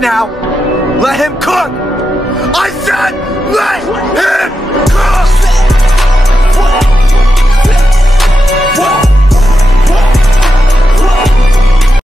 now. Let him cook.